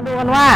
าดูกันว่า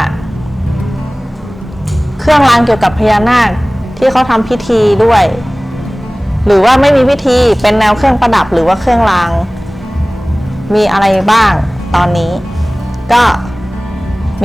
เครื่องรางเกี่ยวกับพญานาคที่เขาทำพิธีด้วย หรือว่าไม่มีพิธีเป็นแนวเครื่องประดับหรือว่าเครื่องราง มีอะไรบ้างตอนนี้ ก็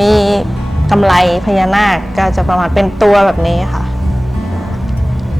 มีกำไรพญานาคก็จะประมาณเป็นตัวแบบนี้ค่ะ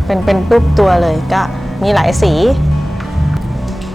เป็นเป็นรูปตัวเลยก็มีหลายสี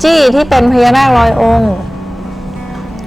จี้ที่เป็นพญานาคร้อยองค์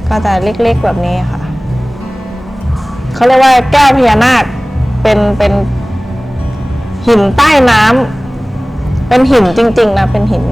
ก็จะเล็กๆแบบนี้ค่ะ เขาเรียกว่าแก้วพญานาคเป็นเป็นหินใต้น้ำเป็นหินจริง ๆ นะเป็นหิน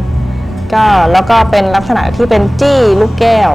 ก็แล้วก็เป็นลักษณะที่เป็นจี้ลูกแก้ว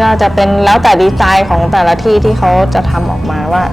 ก็จะเป็นแล้วแต่ดีไซน์ของแต่ละที่ที่เขาจะทำออกมาว่า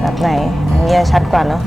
แบบไหน อันนี้จะชัดกว่าเนอะ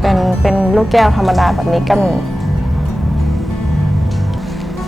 เป็นเป็นลูกแก้วธรรมดาแบบนี้ก็มี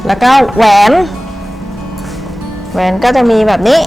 แล้วก็แหวน แหวนก็จะมีแบบนี้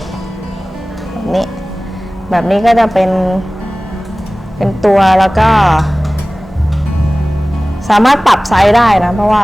แบบนี้ แบบนี้ก็จะเป็น เป็นตัวแล้วก็ สามารถปรับไซส์ได้นะ เพราะว่า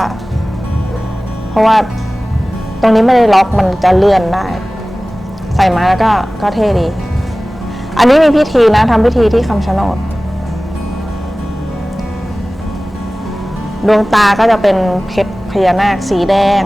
เพราะว่าตรงนี้ไม่ได้ล็อกมันจะเลื่อนได้ ใส่มาแล้วก็ก็เท่ดี อันนี้มีพิธีนะทำพิธีที่คำชะโนดดวงตาก็จะเป็นเพชรพญานาคสีแดง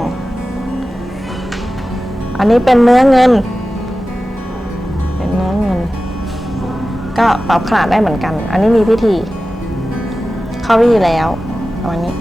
อันนี้เป็นเนื้อเงิน เป็นเนื้อเงิน ก็ปรับขนาดได้เหมือนกัน อันนี้มีพิธี เข้าพิธีแล้วประมาณนี้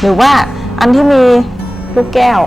หรือว่าอันที่มีลูกแก้ว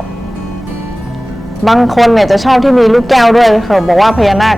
บางคนเนี่ยจะชอบที่มีลูกแก้วด้วยเขาบอกว่าพญานาค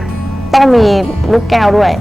ต้องมีลูกแก้วด้วย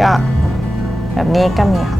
ก็แบบนี้ก็มีค่ะ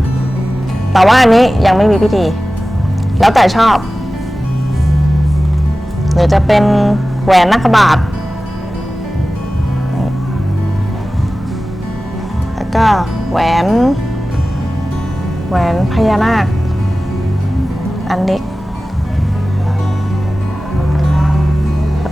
แต่ว่าอันนี้ยังไม่มีพิธี แล้วแต่ชอบ รือจะเป็นแหวนนักบาทแล้วก็แหวน แหวนพญานาค อันเล็ก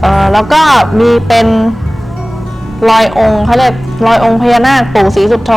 เออแล้วก็มีเป็นรอยองค์เขาเรียกรอยองค์พญานาคปู่ศรีสุโธ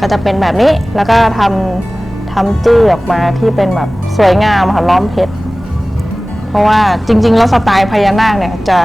ก็จะเป็นแบบนี้แล้วก็ทำทำจี้ออกมาที่เป็นแบบสวยงามค่ะล้อมเพชร เพราะว่าจริง ๆ แล้วสไตล์พญานาคเนี่ยจะ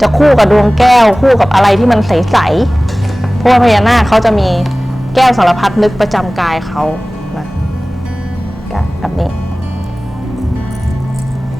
จะคู่กับดวงแก้วคู่กับอะไรที่มันใสๆเพราะว่าพญานาคเขาจะมีแก้วสารพัดนึกประจำกายเขานะกแบบนี้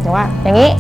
หรือว่า อย่างนี้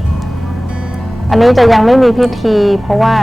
อันนี้จะยังไม่มีพิธี เพราะว่า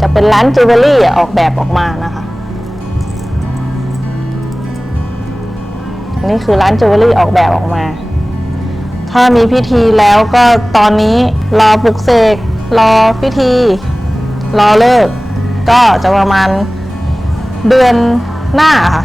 จะเป็นร้านจิวเวลรี่ออกแบบออกมานะคะ อันนี้คือร้านจิวเวลรี่ออกแบบออกมา ถ้ามีพิธีแล้วก็ตอนนี้รอปลุกเสกรอพิธี รอเลิก ก็จะประมาณเดือนหน้าค่ะ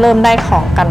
เริ่มได้ของกัน